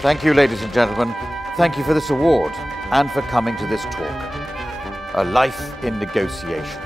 Thank you, ladies and gentlemen. Thank you for this award and for coming to this talk. A life in negotiation.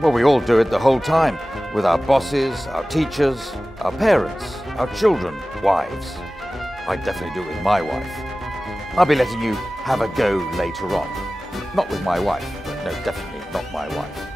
Well, we all do it the whole time with our bosses, our teachers, our parents, our children, wives. I definitely do it with my wife. I'll be letting you have a go later on. Not with my wife, no, definitely not my wife.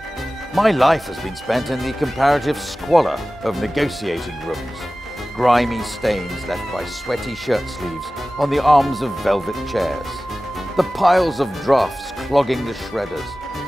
My life has been spent in the comparative squalor of negotiating rooms. Grimy stains left by sweaty shirt sleeves on the arms of velvet chairs. The piles of drafts clogging the shredders.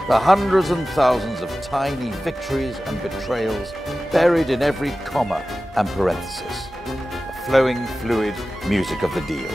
The hundreds and thousands of tiny victories and betrayals buried in every comma and parenthesis. The flowing, fluid music of the deal.